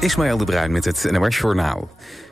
Ismaël de Bruin met het NOS Journaal.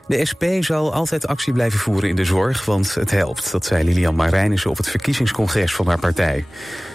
De SP zal altijd actie blijven voeren in de zorg, want het helpt. Dat zei Lilian Marijnissen op het verkiezingscongres van haar partij.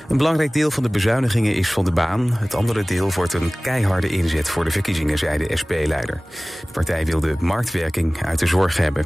Een belangrijk deel van de bezuinigingen is van de baan. Het andere deel wordt een keiharde inzet voor de verkiezingen, zei de SP-leider. De partij wil de marktwerking uit de zorg hebben.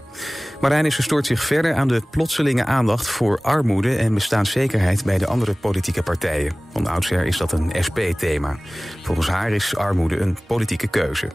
Marijnissen stoort zich verder aan de plotselinge aandacht voor armoede en bestaanszekerheid bij de andere politieke partijen. Van oudsher is dat een SP-thema. Volgens haar is armoede een politieke keuze.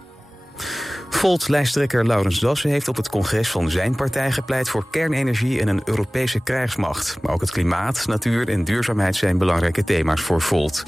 Volt-lijsttrekker Laurens Dassen heeft op het congres van zijn partij gepleit voor kernenergie en een Europese krijgsmacht. Maar ook het klimaat, natuur en duurzaamheid zijn belangrijke thema's voor Volt.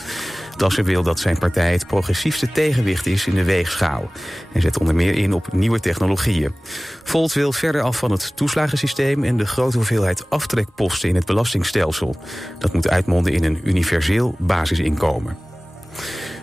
Dassen wil dat zijn partij het progressiefste tegenwicht is in de weegschaal. En zet onder meer in op nieuwe technologieën. Volt wil verder af van het toeslagensysteem en de grote hoeveelheid aftrekposten in het belastingstelsel. Dat moet uitmonden in een universeel basisinkomen.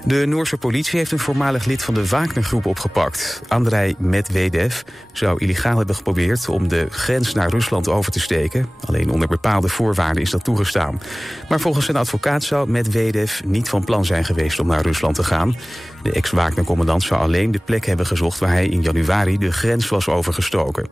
De Noorse politie heeft een voormalig lid van de Wagner-groep opgepakt. Andrei Medvedev zou illegaal hebben geprobeerd om de grens naar Rusland over te steken. Alleen onder bepaalde voorwaarden is dat toegestaan. Maar volgens zijn advocaat zou Medvedev niet van plan zijn geweest om naar Rusland te gaan. De ex-Wagner-commandant zou alleen de plek hebben gezocht waar hij in januari de grens was overgestoken.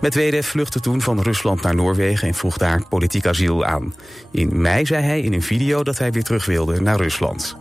Medvedev vluchtte toen van Rusland naar Noorwegen en vroeg daar politiek asiel aan. In mei zei hij in een video dat hij weer terug wilde naar Rusland.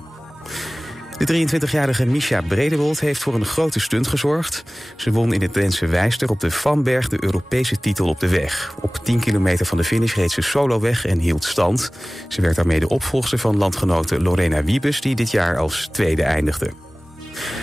De 23-jarige Misha Bredewold heeft voor een grote stunt gezorgd. Ze won in het Drentse Wijster op de Vanberg de Europese titel op de weg. Op 10 kilometer van de finish reed ze solo weg en hield stand. Ze werd daarmee de opvolger van landgenote Lorena Wiebes... die dit jaar als tweede eindigde.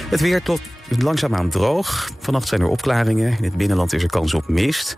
Het weer tot langzaamaan droog. Vannacht zijn er opklaringen. In het binnenland is er kans op mist.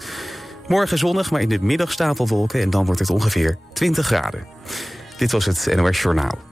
Morgen zonnig, maar in de middag stapelwolken... en dan wordt het ongeveer 20 graden. Dit was het NOS Journaal.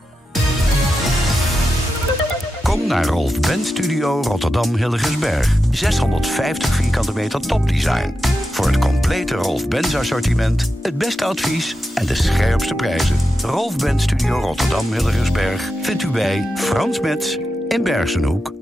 Kom naar Rolf Ben Studio Rotterdam Hilligensberg. 650 vierkante meter topdesign. Voor het complete Rolf Benz assortiment, het beste advies en de scherpste prijzen. Rolf Ben Studio Rotterdam Hilligensberg vindt u bij Frans Metz in Bergenhoek.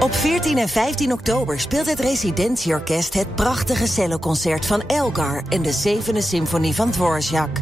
Op 14 en 15 oktober speelt het Residentieorkest het prachtige celloconcert van Elgar en de zevende symfonie van Dvorak.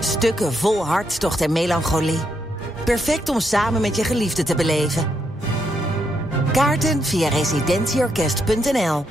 Stukken vol hartstocht en melancholie. Perfect om samen met je geliefde te beleven. Kaarten via residentieorkest.nl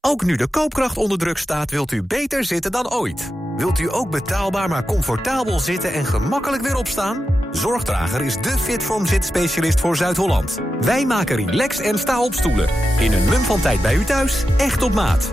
Ook nu de koopkracht onder druk staat, wilt u beter zitten dan ooit. Wilt u ook betaalbaar maar comfortabel zitten en gemakkelijk weer opstaan? Zorgdrager is de Fitform zitspecialist voor Zuid-Holland. Wij maken relax en sta op stoelen. In een mum van tijd bij u thuis, echt op maat.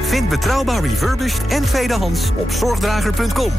Vind betrouwbaar refurbished en tweedehands op zorgdrager.com.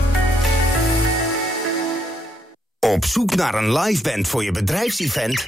Op zoek naar een liveband voor je bedrijfsevent?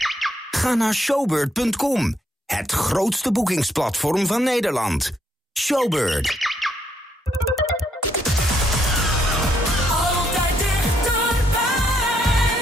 Ga naar showbird.com, het grootste boekingsplatform van Nederland. Showbird. Altijd dichterbij.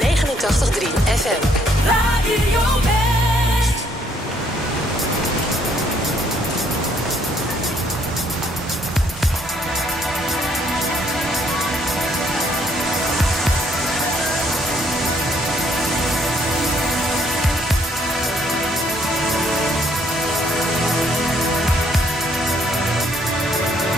89.3 FM. Radio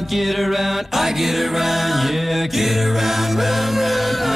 get around, I get around, yeah, get around, round, round. round.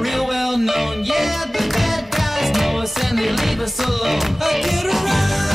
real well known. Yeah, the bad guys know us and they leave us alone. I get around.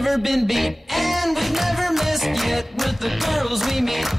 never been beat, and we've never missed yet with the girls we meet.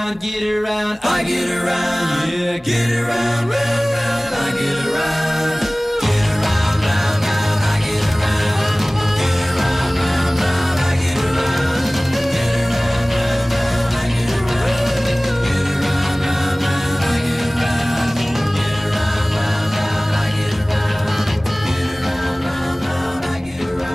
around, get around, I get around, yeah, get around, round, I get around.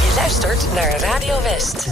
Je luistert naar Radio West.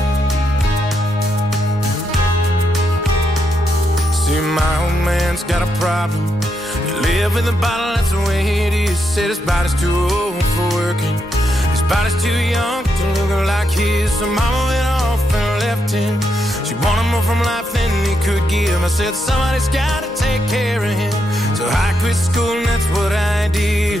Said, somebody's gotta take care of him. So I quit school and that's what I did.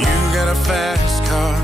You got a fast car.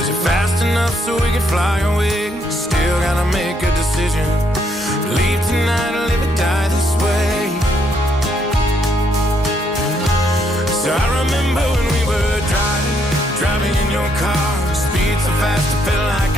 Is it fast enough so we can fly away? Still gotta make a decision. Leave tonight or live or die this way. So I remember when we were driving, driving in your car. Speed so fast, I felt like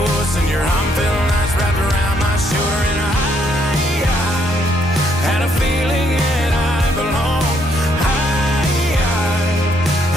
us, and your arm felt nice wrapped around my shoulder. And I, I had a feeling that I belonged. I, I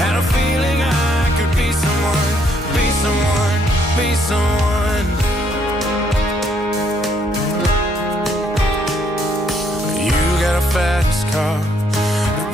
had a feeling I could be someone, be someone, be someone. You got a fast car.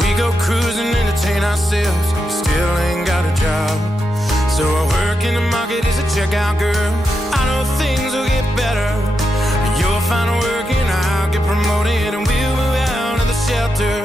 We go cruising, entertain ourselves. Still ain't got a job. So I work in the market as a checkout girl. I know things will get better. You'll find a work and I'll get promoted and we'll move out of the shelter.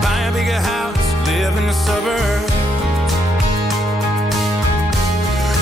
Buy a bigger house, live in the suburbs.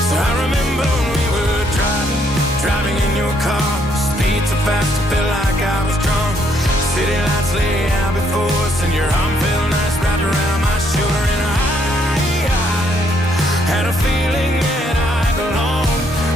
So I remember when we were driving, driving in your car. Speed so fast, I felt like I was drunk. City lights lay out before us, and your arm felt nice wrapped around my had a feeling that I.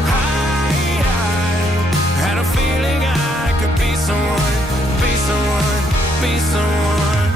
I, I had a feeling I could be someone, be someone, be someone.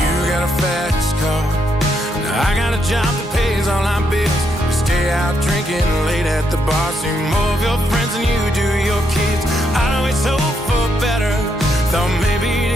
You got a fast car. Now I got a job that pays all our bills. We stay out drinking late at the bar. See more of your friends than you do your kids. I'd always hope for better. Thought maybe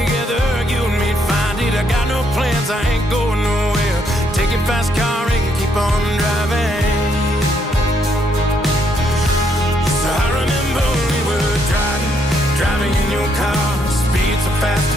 got no plans, I ain't going nowhere. Take your fast car and keep on driving. So I remember we were driving, driving in your car. Speed so fast,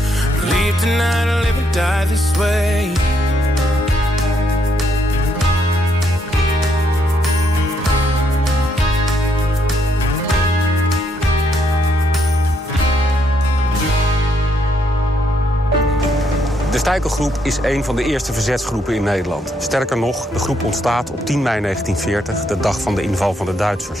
De Stijkelgroep is een van de eerste verzetsgroepen in Nederland. Sterker nog, de groep ontstaat op 10 mei 1940, de dag van de inval van de Duitsers.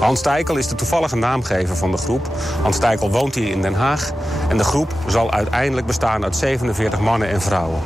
Hans Stijkel is de toevallige naamgever van de groep. Hans Stijkel woont hier in Den Haag. En de groep zal uiteindelijk bestaan uit 47 mannen en vrouwen.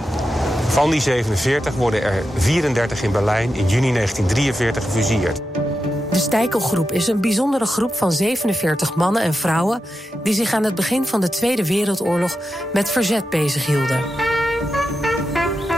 Van die 47 worden er 34 in Berlijn in juni 1943 gefusilleerd. De Stijkelgroep is een bijzondere groep van 47 mannen en vrouwen... die zich aan het begin van de Tweede Wereldoorlog met verzet bezighielden.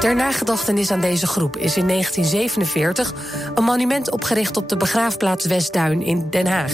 Ter nagedachtenis aan deze groep is in 1947 een monument opgericht op de begraafplaats Westduin in Den Haag.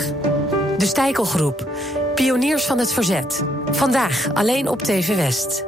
De Stijkelgroep, pioniers van het verzet. Vandaag alleen op TV West.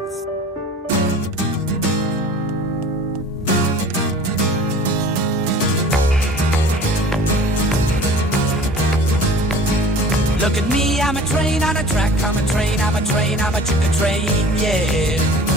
Look at me, I'm a train on a track, I'm a train, I'm a train, I'm a train, yeah.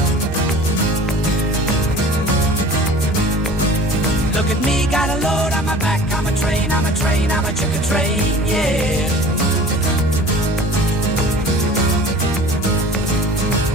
Look at me, got a load on my back, I'm a train, I'm a train, I'm a chicka train, yeah.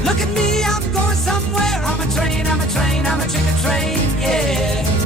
Look at me, I'm going somewhere, I'm a train, I'm a train, I'm a chicka train, yeah.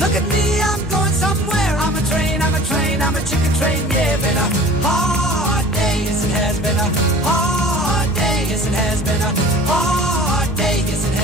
Look at me, I'm going somewhere. I'm a train, I'm a train, I'm a chicken train. Yeah, been a hard day, yes it has been a hard day, yes it has been a hard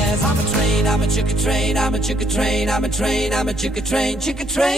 has. I'm a train, I'm a chicken train, I'm a chicken train, I'm a train, I'm a chicken train, chicken train.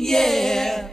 Yeah.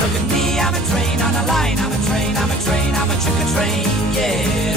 Look at me, I'm a train on a line. I'm a train, I'm a train, I'm a chicken train, yeah.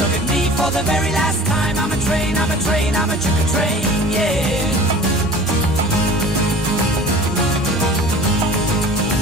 Look at me for the very last time. I'm a train, I'm a train, I'm a chicken train, yeah.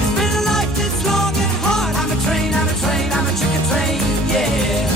It's been a life that's long and hard. I'm a train, I'm a train, I'm a chicken train, yeah.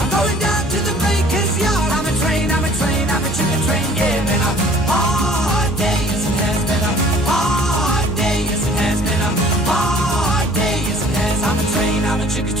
I'm going down to the breaker's yard. I'm a train, I'm a train, I'm a chicken train. Yeah,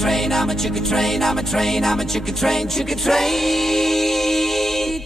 train, I'm a chicken train, I'm a train, I'm a chicken train, chicken train.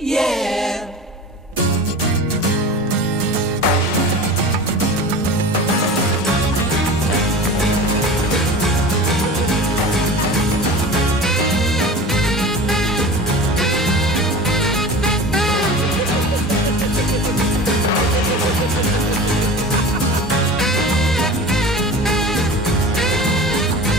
Yeah.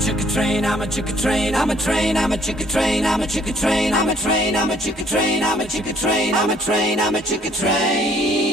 Chicken train, I'm a chicken train, I'm a train, I'm a chicken train, I'm a chicken train, I'm a train, I'm a chicken train, I'm a chicken train, I'm a train, I'm a chicken train.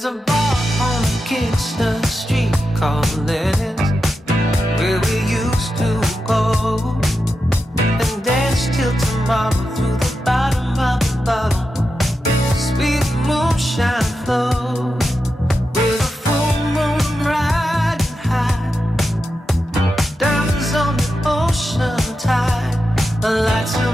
There's a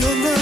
yo no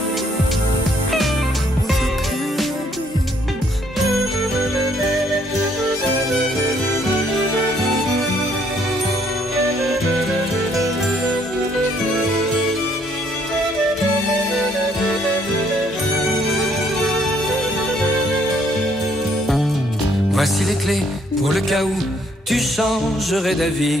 changerais d'avis.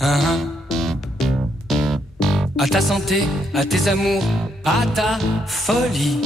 Hein, hein. À ta santé, à tes amours, à ta folie.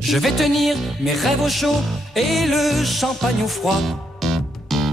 Je vais tenir mes rêves au chaud et le champagne au froid.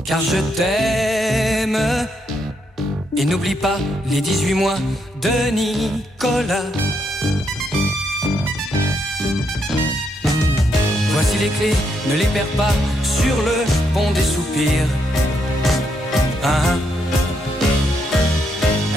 Car je t'aime. Et n'oublie pas les 18 mois de Nicolas. Voici les clés, ne les perds pas sur le pont des soupirs. Hein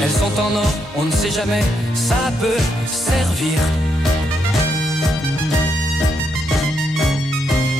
Elles sont en or, on ne sait jamais, ça peut servir.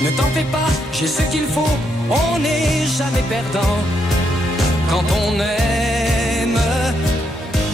Ne t'en fais pas, j'ai ce qu'il faut, on n'est jamais perdant. Quand on aime,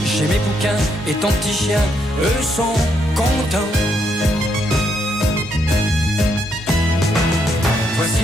j'ai mes bouquins et ton petit chien, eux sont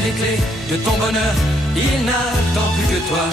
Les clés de ton bonheur, il n'attend plus que toi.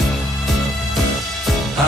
Ah.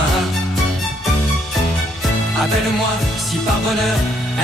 Appelle-moi si par bonheur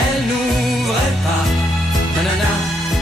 elle n'ouvrait pas. Nanana,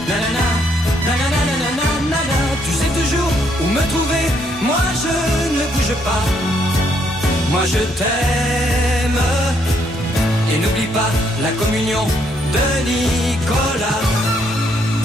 nanana, nanana, nanana, nanana. Tu sais toujours où me trouver, moi je ne bouge pas. Moi je t'aime. Et n'oublie pas la communion de Nicolas.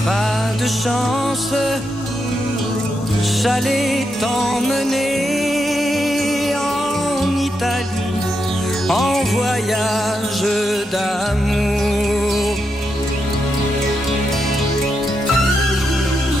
Pas de chance, j'allais t'emmener en Italie en voyage d'amour.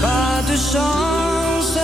Pas de chance,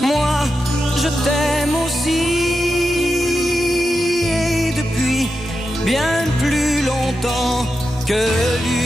moi je t'aime aussi et depuis bien plus longtemps que lui.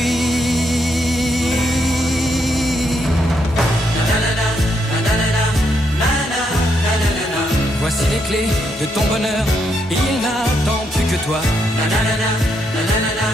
de ton bonheur. Il n'attend plus que toi. Nanana, nanana,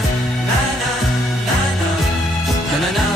nanana, nanana,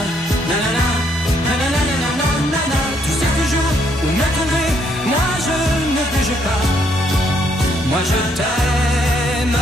nanana, nanana, nanana, Tous ces toujours où m'attendrai, moi je ne bouge pas. Moi je t'aime.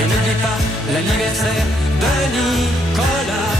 Et n'oublie pas l'anniversaire de Nicolas.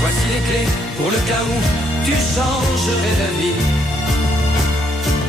Voici les clés pour le cas où tu changerais d'avis.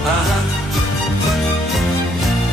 Ah, ah.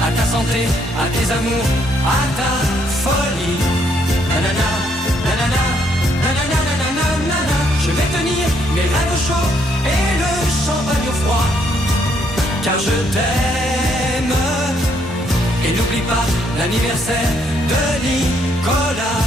À ta santé, à tes amours, à ta folie. Je vais tenir mes rêves au chaud et le champagne au froid. Car je t'aime. Et n'oublie pas l'anniversaire de Nicolas.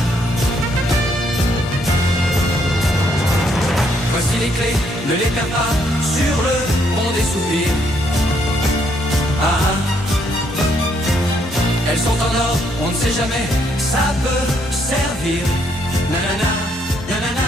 Voici les clés, ne les perds pas sur le pont des soupirs. Ah, ah. Elles sont en or, on ne sait jamais, ça peut servir. Nanana, nanana,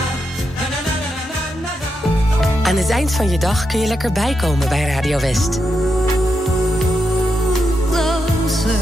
Aan het eind van je dag kun je lekker bijkomen bij Radio West.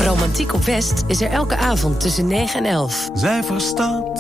Romantiek op West is er elke avond tussen 9 en 11. Zij verstaat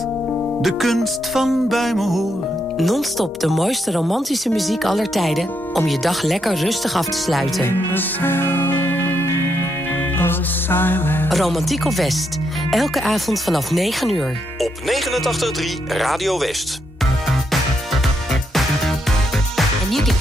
de kunst van bij me horen. Non-stop de mooiste romantische muziek aller tijden... om je dag lekker rustig af te sluiten. Romantiek op West. Elke avond vanaf 9 uur. Op 89.3 Radio West. And you can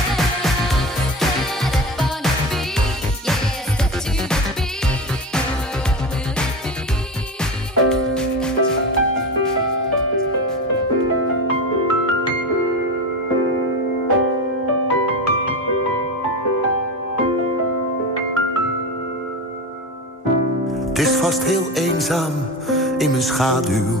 schaduw.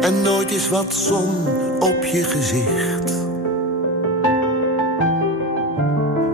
En nooit is wat zon op je gezicht.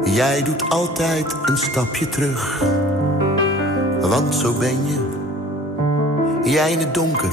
Jij doet altijd een stapje terug. Want zo ben je. Jij in het donker,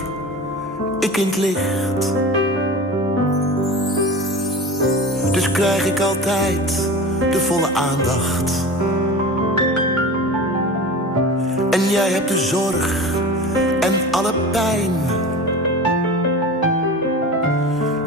ik in het licht. Dus krijg ik altijd de volle aandacht. En jij hebt de zorg en alle pijn.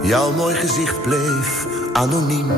Jouw mooi gezicht bleef anoniem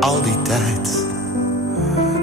al die tijd.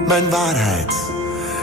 Mijn waarheid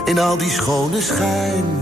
in al die schone schijn.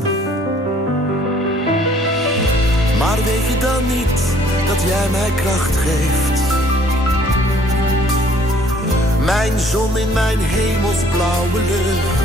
Maar weet je dan niet dat jij mij kracht geeft? Mijn zon in mijn hemelsblauwe lucht.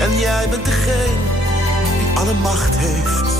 En jij bent degene die alle macht heeft.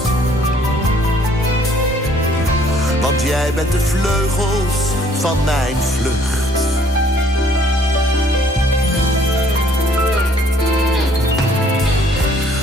Want jij bent de vleugels van mijn vlucht.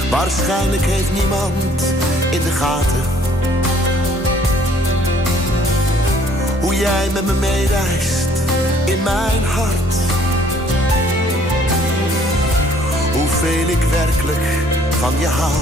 Waarschijnlijk heeft niemand in de gaten hoe jij met me meereist in mijn hart. Hoeveel ik werkelijk van je hou,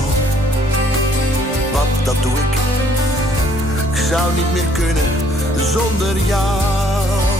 want dat doe ik. Ik zou niet meer kunnen zonder jou.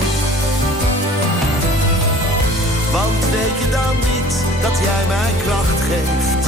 Want weet je dan niet dat jij mij kracht geeft?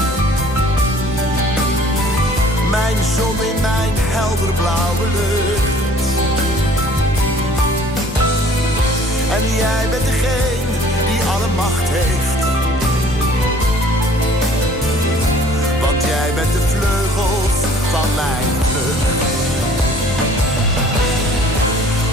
Mijn zon in mijn helderblauwe lucht. En jij bent degene die alle macht heeft. Want jij bent de vleugels van mijn vlucht.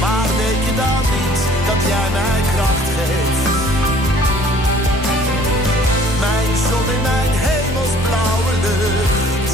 Maar weet je dan niet dat jij mij kracht geeft? Mijn zon in mijn hemelsblauwe lucht.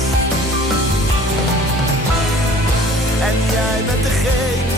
En jij bent degene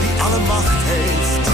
die alle macht heeft.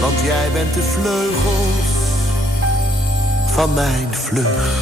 Want jij bent de vleugels van mijn vlucht.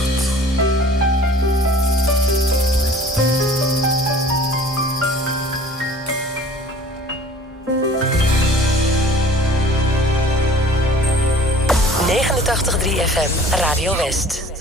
FM, Radio West.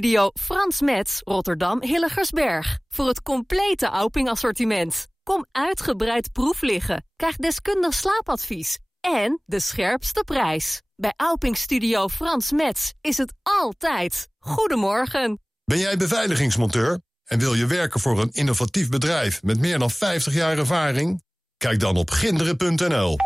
Studio Frans Metz, Rotterdam Hilligersberg. Voor het complete Auping assortiment. Kom uitgebreid proef liggen. Krijg deskundig slaapadvies. En de scherpste prijs. Bij Auping Studio Frans Metz is het altijd. Goedemorgen. Ben jij beveiligingsmonteur en wil je werken voor een innovatief bedrijf met meer dan 50 jaar ervaring? Kijk dan op ginderen.nl.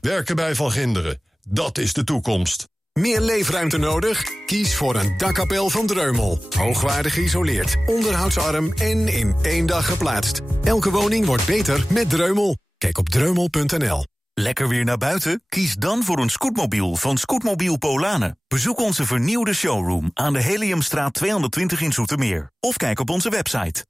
Werken bij Van Ginderen, dat is de toekomst. Meer leefruimte nodig? Kies voor een dakkapel van Dreumel. Hoogwaardig geïsoleerd, onderhoudsarm en in één dag geplaatst. Elke woning wordt beter met Dreumel. Kijk op dreumel.nl. Lekker weer naar buiten? Kies dan voor een scootmobiel van Scootmobiel Polanen. Bezoek onze vernieuwde showroom aan de Heliumstraat 220 in Zoetermeer. Of kijk op onze website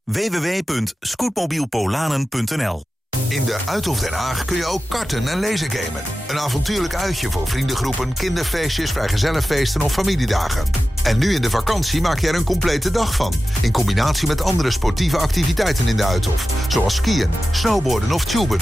www.scootmobielpolanen.nl In de Uithof Den Haag kun je ook karten en lasergamen. Een avontuurlijk uitje voor vriendengroepen, kinderfeestjes, vrijgezellenfeesten of familiedagen. En nu in de vakantie maak je er een complete dag van. In combinatie met andere sportieve activiteiten in de Uithof. Zoals skiën, snowboarden of tuben.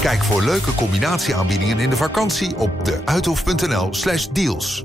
Kijk voor leuke combinatieaanbiedingen in de vakantie op deuithof.nl slash deals.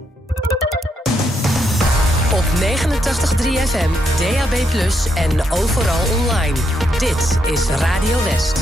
Op 89.3 FM, DAB+, en overal online. Dit is Radio West.